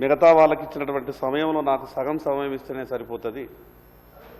మిగతా వాళ్ళకి ఇచ్చినటువంటి సమయంలో నాకు సగం సమయం ఇస్తేనే సరిపోతుంది.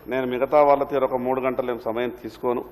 నేను మిగతా వాళ్ళ తీరు ఒక మూడు గంటలు సమయం తీసుకోను.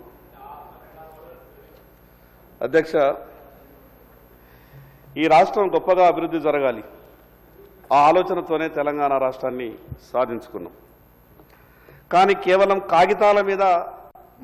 అధ్యక్ష ఈ రాష్ట్రం గొప్పగా అభివృద్ధి జరగాలి. ఆ ఆలోచనతోనే తెలంగాణ రాష్ట్రాన్ని సాధించుకున్నాం. కానీ కేవలం కాగితాల మీద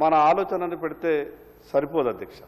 మన ఆలోచనను పెడితే సరిపోదు అధ్యక్ష.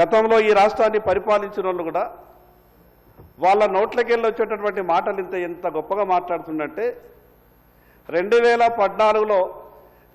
గతంలో ఈ రాష్ట్రాన్ని పరిపాలించిన వాళ్ళు కూడా వాళ్ళ నోట్లకెళ్ళి వచ్చేటటువంటి మాటలు ఇంత ఎంత గొప్పగా మాట్లాడుతుందంటే రెండు వేల పద్నాలుగులో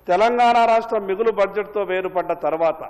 తెలంగాణ రాష్ట్రం మిగులు బడ్జెట్తో వేరుపడ్డ తర్వాత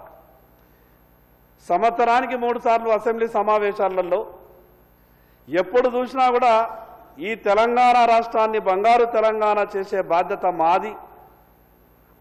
సంవత్సరానికి మూడు సార్లు అసెంబ్లీ సమావేశాలలో ఎప్పుడు చూసినా కూడా ఈ తెలంగాణ రాష్ట్రాన్ని బంగారు తెలంగాణ చేసే బాధ్యత మాది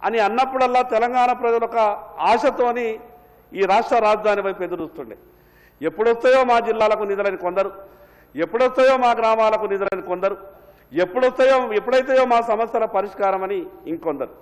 అని అన్నప్పుడల్లా తెలంగాణ ప్రజలు ఒక ఆశతోని ఈ రాష్ట్ర రాజధాని వైపు ఎదురుస్తుండే. ఎప్పుడొస్తాయో మా జిల్లాలకు నిధులని కొందరు ఎప్పుడొస్తాయో మా గ్రామాలకు నిధులని కొందరు ఎప్పుడొస్తాయో ఎప్పుడైతాయో మా సమస్యల పరిష్కారమని ఇంకొందరు.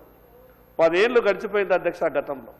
పదేళ్ళు గడిచిపోయింది అధ్యక్ష గతంలో.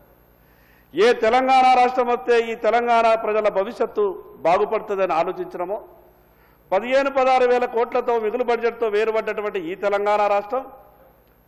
ఏ తెలంగాణ రాష్ట్రం వస్తే ఈ తెలంగాణ ప్రజల భవిష్యత్తు బాగుపడుతుందని ఆలోచించడమో పదిహేను పదహారు వేల కోట్లతో మిగులు బడ్జెట్తో వేరుపడ్డటువంటి ఈ తెలంగాణ రాష్ట్రం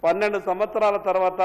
పన్నెండు సంవత్సరాల తర్వాత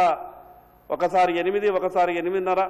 ఒకసారి ఎనిమిది ఒకసారి ఎనిమిదిన్నర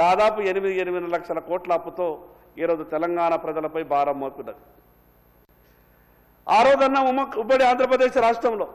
దాదాపు ఎనిమిది ఎనిమిది లక్షల కోట్ల అప్పుతో ఈరోజు తెలంగాణ ప్రజలపై భారం మోపున్నది ఆ రోజన్న ఉమ్మ ఉమ్మడి ఆంధ్రప్రదేశ్ రాష్ట్రంలో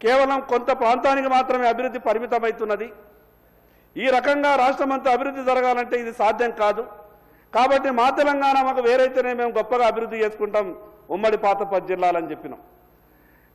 కేవలం కొంత ప్రాంతానికి మాత్రమే అభివృద్ధి పరిమితమవుతున్నది ఈ రకంగా రాష్ట్రం అంతా అభివృద్ధి జరగాలంటే ఇది సాధ్యం కాదు. కాబట్టి మా తెలంగాణ మాకు వేరైతేనే మేము గొప్పగా అభివృద్ధి చేసుకుంటాం ఉమ్మడి పాతపతి జిల్లాలని చెప్పినాం.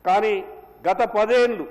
కానీ గత పదేళ్ళు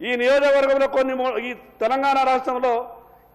ఈ నియోజకవర్గంలో కొన్ని ఈ తెలంగాణ రాష్ట్రంలో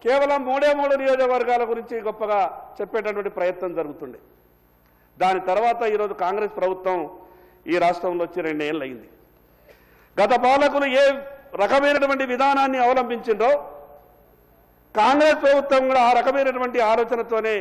కేవలం మూడే మూడు నియోజకవర్గాల గురించి గొప్పగా చెప్పేటటువంటి ప్రయత్నం జరుగుతుండే. దాని తర్వాత ఈరోజు కాంగ్రెస్ ప్రభుత్వం ఈ రాష్ట్రంలో వచ్చి రెండేళ్ళు అయింది గత పాలకులు ఏ రకమైనటువంటి విధానాన్ని అవలంబించిందో కాంగ్రెస్ ప్రభుత్వం కూడా ఆ రకమైనటువంటి ఆలోచనతోనే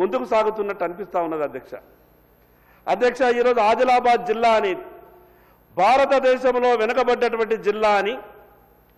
ముందుకు సాగుతున్నట్టు అనిపిస్తా ఉన్నది అధ్యక్ష. అధ్యక్ష ఈరోజు ఆదిలాబాద్ జిల్లా అని భారతదేశంలో వెనుకబడ్డటువంటి జిల్లా అని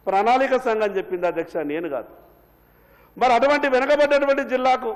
ప్రణాళిక సంఘం చెప్పింది అధ్యక్ష నేను కాదు. మరి అటువంటి వెనుకబడ్డటువంటి జిల్లాకు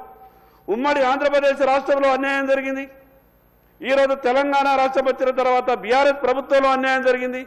ఉమ్మడి ఆంధ్రప్రదేశ్ రాష్ట్రంలో అన్యాయం జరిగింది. ఈరోజు తెలంగాణ రాష్ట్రం వచ్చిన తర్వాత బీఆర్ఎస్ ప్రభుత్వంలో అన్యాయం జరిగింది.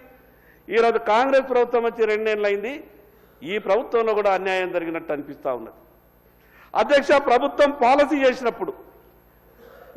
ఈరోజు కాంగ్రెస్ ప్రభుత్వం వచ్చి రెండేళ్ళు అయింది ఈ ప్రభుత్వంలో కూడా అన్యాయం జరిగినట్టు అనిపిస్తూ ఉన్నది. అధ్యక్ష ప్రభుత్వం పాలసీ చేసినప్పుడు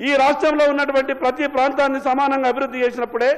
ఈ రాష్ట్రంలో ఉన్నటువంటి ప్రతి ప్రాంతాన్ని సమానంగా అభివృద్ధి చేసినప్పుడే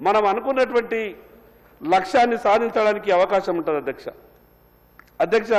మనం అనుకున్నటువంటి లక్ష్యాన్ని సాధించడానికి అవకాశం ఉంటుంది అధ్యక్ష. అధ్యక్ష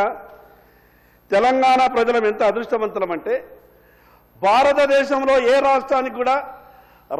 తెలంగాణ ప్రజలం ఎంత అదృష్టవంతులమంటే భారతదేశంలో ఏ రాష్ట్రానికి కూడా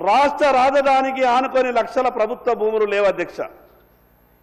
రాష్ట్ర రాజధానికి ఆనుకొని లక్షల ప్రభుత్వ భూములు లేవు అధ్యక్ష.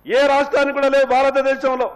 ఏ రాష్ట్రానికి కూడా లేవు భారతదేశంలో.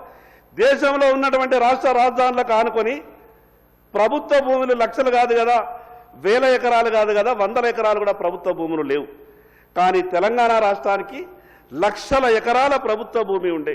దేశంలో ఉన్నటువంటి రాష్ట్ర రాజధానులకు ఆనుకొని ప్రభుత్వ భూములు లక్షలు కాదు కదా వేల ఎకరాలు కాదు కదా వందల ఎకరాలు కూడా ప్రభుత్వ భూములు లేవు. కానీ తెలంగాణ రాష్ట్రానికి లక్షల ఎకరాల ప్రభుత్వ భూమి ఉండే.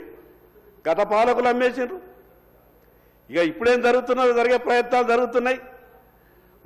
గత పాలకులు అమ్మేసిండ్రు. ఇక ఇప్పుడేం జరుగుతున్నదో జరిగే ప్రయత్నాలు జరుగుతున్నాయి.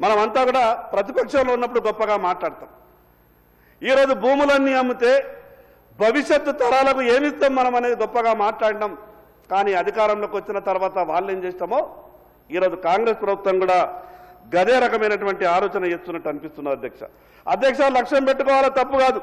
మనమంతా కూడా ప్రతిపక్షంలో ఉన్నప్పుడు గొప్పగా మాట్లాడతాం. ఈరోజు భూములన్నీ అమ్మితే భవిష్యత్తు తరాలకు ఏమిస్తాం మనం అనేది గొప్పగా మాట్లాడినాం. కానీ అధికారంలోకి వచ్చిన తర్వాత వాళ్ళు ఏం చేస్తామో ఈరోజు కాంగ్రెస్ ప్రభుత్వం కూడా గదే రకమైనటువంటి ఆలోచన చేస్తున్నట్టు అనిపిస్తున్నారు అధ్యక్ష. అధ్యక్ష లక్ష్యం పెట్టుకోవాలా తప్పు కాదు.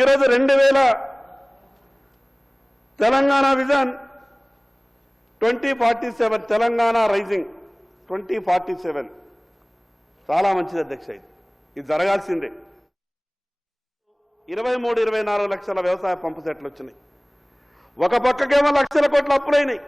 ఈరోజు రెండు వేల Telangana vision twenty forty seven Telangana rising. Twenty forty seven. చాలా మంచిది అధ్యక్ష ఇది. ఇది జరగాల్సిందే. ఇరవై మూడు ఇరవై నాలుగు లక్షల వ్యవసాయ పంపు సెట్లు వచ్చినాయి. ఒక పక్కకేమో లక్షల కోట్ల అప్పులైనాయి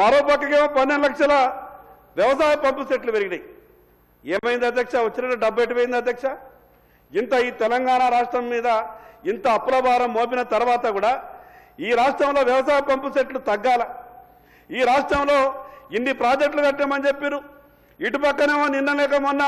మరో పక్కకేమో పన్నెండు లక్షల వ్యవసాయ పంపు సెట్లు పెరిగినాయి. ఏమైంది అధ్యక్ష? వచ్చిన డబ్బు ఎటుపోయింది అధ్యక్ష? ఇంత ఈ తెలంగాణ రాష్ట్రం మీద ఇంత అప్పుల భారం మోపిన తర్వాత కూడా ఈ రాష్ట్రంలో వ్యవసాయ పంపు సెట్లు తగ్గాల. ఈ రాష్ట్రంలో ఇన్ని ప్రాజెక్టులు కట్టామని చెప్పారు. ఇటు పక్కనేమో నిన్న లేక మొన్న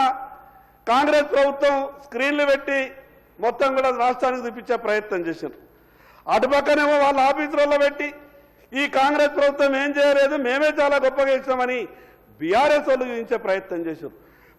కాంగ్రెస్ ప్రభుత్వం స్క్రీన్లు పెట్టి మొత్తం కూడా రాష్ట్రానికి చూపించే ప్రయత్నం చేశారు అటు పక్కనేమో వాళ్ళ ఆఫీసులలో పెట్టి ఈ కాంగ్రెస్ ప్రభుత్వం ఏం చేయలేదు మేమే చాలా గొప్పగా ఇచ్చామని బీఆర్ఎస్ వాళ్ళు చూపించే ప్రయత్నం చేశారు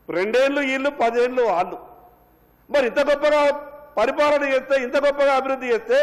రెండేళ్ళు వీళ్ళు పదేళ్ళు వాళ్ళు. మరి ఇంత గొప్పగా పరిపాలన చేస్తే ఇంత గొప్పగా అభివృద్ధి చేస్తే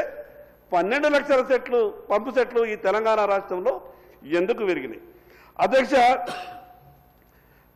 పన్నెండు లక్షల సెట్లు పంపు సెట్లు ఈ తెలంగాణ రాష్ట్రంలో ఎందుకు పెరిగినాయి అధ్యక్ష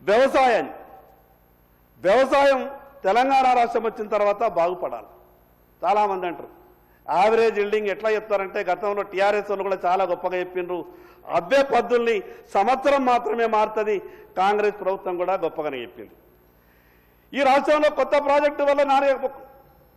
వ్యవసాయాన్ని వ్యవసాయం తెలంగాణ రాష్ట్రం వచ్చిన తర్వాత బాగుపడాలి. చాలామంది అంటారు యావరేజ్ బిల్డింగ్ ఎట్లా చెప్తారంటే గతంలో టీఆర్ఎస్ వాళ్ళు కూడా చాలా గొప్పగా చెప్పిండ్రు అబ్బే పద్ధుల్ని సంవత్సరం మాత్రమే మారుతుంది కాంగ్రెస్ ప్రభుత్వం కూడా గొప్పగానే చెప్పింది. ఈ రాష్ట్రంలో కొత్త ప్రాజెక్టు వల్ల నాలుగు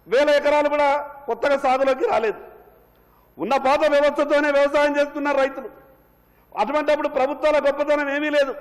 వేల ఎకరాలు కూడా కొత్తగా సాగులోకి రాలేదు. ఉన్న పాత వ్యవస్థతోనే వ్యవసాయం చేస్తున్నారు రైతులు. అటువంటిప్పుడు ప్రభుత్వాల గొప్పతనం ఏమీ లేదు.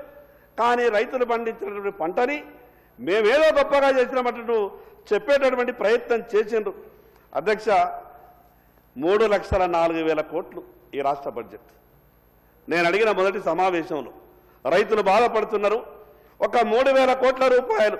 కానీ రైతులు పండించినటువంటి పంటని మేమేదో గొప్పగా చేసినామంటూ చెప్పేటటువంటి ప్రయత్నం చేసిండ్రు. అధ్యక్ష మూడు లక్షల నాలుగు వేల కోట్లు ఈ రాష్ట్ర బడ్జెట్. నేను అడిగిన మొదటి సమావేశంలో రైతులు బాధపడుతున్నారు. ఒక మూడు వేల కోట్ల రూపాయలు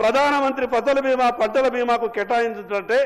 ప్రధానమంత్రి ఫసల బీమా పంటల బీమాకు కేటాయించుంటే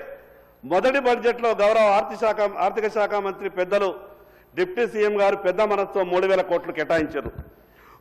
మొదటి బడ్జెట్లో గౌరవ ఆర్థిక శాఖ ఆర్థిక శాఖ మంత్రి పెద్దలు డిప్యూటీ సీఎం గారు పెద్ద మనసుతో మూడు వేల కోట్లు కేటాయించారు.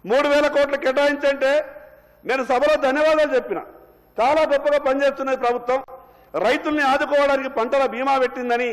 మూడు వేల కోట్లు కేటాయించంటే నేను సభలో ధన్యవాదాలు చెప్పిన. చాలా గొప్పగా పనిచేస్తున్నది ప్రభుత్వం. రైతుల్ని ఆదుకోవడానికి పంటల బీమా పెట్టిందని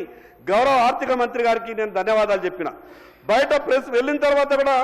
గౌరవ ఆర్థిక మంత్రి గారికి నేను ధన్యవాదాలు చెప్పిన. బయట ప్రెస్ వెళ్ళిన తర్వాత కూడా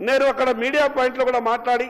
నేను అక్కడ మీడియా పాయింట్లో కూడా మాట్లాడి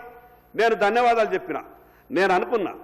నేను ధన్యవాదాలు చెప్పిన. నేను అనుకున్నా.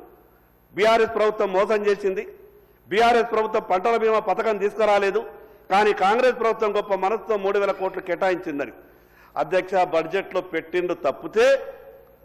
బీఆర్ఎస్ ప్రభుత్వం మోసం చేసింది. బీఆర్ఎస్ ప్రభుత్వం పంటల బీమా పథకం తీసుకురాలేదు. కానీ కాంగ్రెస్ ప్రభుత్వం గొప్ప మనసుతో మూడు వేల కోట్లు కేటాయించిందని. అధ్యక్ష బడ్జెట్లో పెట్టిండు తప్పితే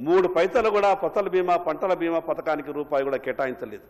మూడు పైసలు కూడా ఫసల్ బీమా పంటల బీమా పథకానికి రూపాయి కూడా కేటాయించలేదు.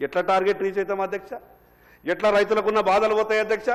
ఎట్లా టార్గెట్ రీచ్ అవుతాం అధ్యక్ష? ఎట్లా రైతులకున్న బాధలు పోతాయి అధ్యక్ష?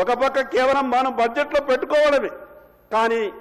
ఒక పక్క కేవలం మనం బడ్జెట్లో పెట్టుకోవడమే. కానీ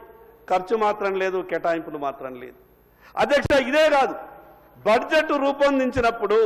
ఖర్చు మాత్రం లేదు కేటాయింపులు మాత్రం లేదు. అధ్యక్ష ఇదే కాదు. బడ్జెట్ రూపొందించినప్పుడు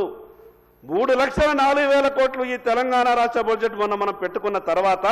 మూడు లక్షల నాలుగు వేల కోట్లు ఈ తెలంగాణ రాష్ట్ర బడ్జెట్ మొన్న మనం పెట్టుకున్న తర్వాత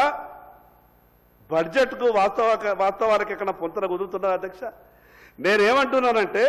బడ్జెట్కు వాస్తవ వాస్తవానికి ఎక్కడ పొంతన కుదురుతున్నారు అధ్యక్ష? నేనేమంటున్నానంటే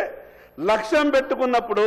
లక్ష్యం పెట్టుకున్నప్పుడు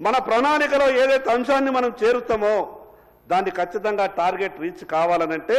మన ప్రణాళికలో ఏదైతే అంశాన్ని మనం చేరుతామో దాన్ని ఖచ్చితంగా టార్గెట్ రీచ్ కావాలనంటే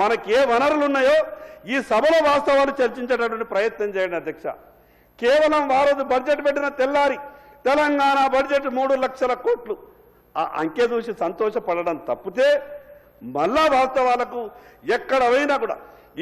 మనకి ఏ వనరులు ఉన్నాయో ఈ సభలో వాస్తవాలు చర్చించేటటువంటి ప్రయత్నం చేయండి అధ్యక్ష. కేవలం వారోజు బడ్జెట్ పెట్టిన తెల్లారి తెలంగాణ బడ్జెట్ మూడు లక్షల కోట్లు. ఆ అంకె చూసి సంతోషపడడం తప్పితే మళ్ళా వాస్తవాలకు ఎక్కడ పోయినా కూడా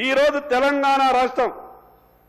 ఈరోజు తెలంగాణ రాష్ట్రం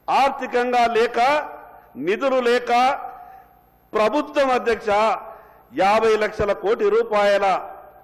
ఆర్థికంగా లేక నిధులు లేక ప్రభుత్వం అధ్యక్ష యాభై లక్షల కోటి రూపాయల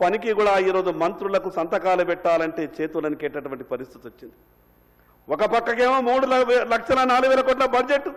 పనికి కూడా ఈరోజు మంత్రులకు సంతకాలు పెట్టాలంటే చేతులనికేటటువంటి పరిస్థితి వచ్చింది. ఒక పక్కకేమో మూడు లక్షల నాలుగు వేల కోట్ల బడ్జెట్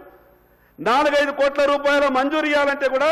నాలుగైదు కోట్ల రూపాయల మంజూరు ఇవ్వాలంటే కూడా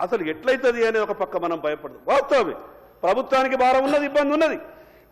అసలు ఎట్లయితుంది అనే ఒక పక్క మనం భయపడదు. వాస్తవమే. ప్రభుత్వానికి భారం ఉన్నది ఇబ్బంది ఉన్నది.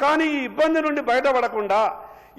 కానీ ఈ ఇబ్బంది నుండి బయటపడకుండా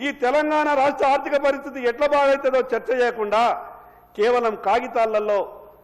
ఈ తెలంగాణ రాష్ట్ర ఆర్థిక పరిస్థితి ఎట్లా బాగవుతుందో చర్చ చేయకుండా కేవలం కాగితాలలో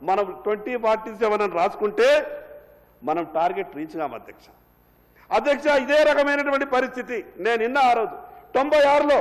మనం ట్వంటీ ఫార్టీ సెవెన్ అని రాసుకుంటే మనం టార్గెట్ రీచ్ కాము అధ్యక్ష. అధ్యక్ష ఇదే రకమైనటువంటి పరిస్థితి. నేను నిన్న ఆ రోజు తొంభై ఆరులో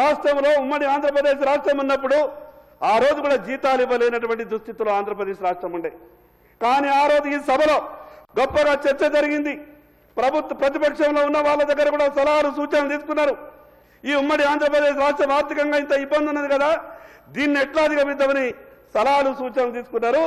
రాష్ట్రంలో ఉమ్మడి ఆంధ్రప్రదేశ్ రాష్ట్రం ఉన్నప్పుడు ఆ రోజు కూడా జీతాలు ఇవ్వలేనటువంటి దుస్థితిలో ఆంధ్రప్రదేశ్ రాష్ట్రం ఉండే. కానీ ఆ రోజు ఈ సభలో గొప్పగా చర్చ జరిగింది. ప్రభుత్వ ప్రతిపక్షంలో ఉన్న వాళ్ళ దగ్గర కూడా సలహాలు సూచనలు తీసుకున్నారు. ఈ ఉమ్మడి ఆంధ్రప్రదేశ్ రాష్ట్రం ఆర్థికంగా ఇంత ఇబ్బంది ఉన్నది కదా దీన్ని ఎట్లా అధిగమిద్దామని సలహాలు సూచనలు తీసుకున్నారు.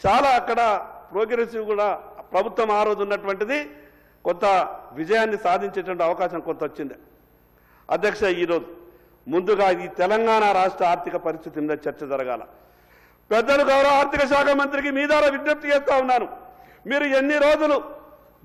చాలా అక్కడ ప్రోగ్రెసివ్ కూడా ప్రభుత్వం ఆ రోజు ఉన్నటువంటిది కొంత విజయాన్ని సాధించేటువంటి అవకాశం కొంత వచ్చింది. అధ్యక్ష ఈరోజు ముందుగా ఈ తెలంగాణ రాష్ట్ర ఆర్థిక పరిస్థితి మీద చర్చ జరగాల. పెద్దలు గౌరవ ఆర్థిక శాఖ మంత్రికి మీ ద్వారా విజ్ఞప్తి చేస్తా ఉన్నాను. మీరు ఎన్ని రోజులు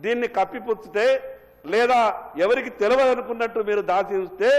దీన్ని కప్పిపుచ్చితే లేదా ఎవరికి తెలియదనుకున్నట్టు మీరు దాచి ఉంచితే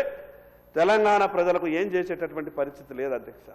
తెలంగాణ ప్రజలకు ఏం చేసేటటువంటి పరిస్థితి లేదు అధ్యక్ష.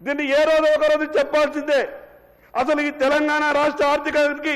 దీన్ని ఏ రోజు ఒక రోజు చెప్పాల్సిందే. అసలు ఈ తెలంగాణ రాష్ట్ర ఆర్థికానికి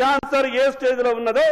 క్యాన్సర్ ఏ స్టేజ్లో ఉన్నదో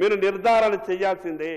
మీరు నిర్ధారణ చేయాల్సిందే.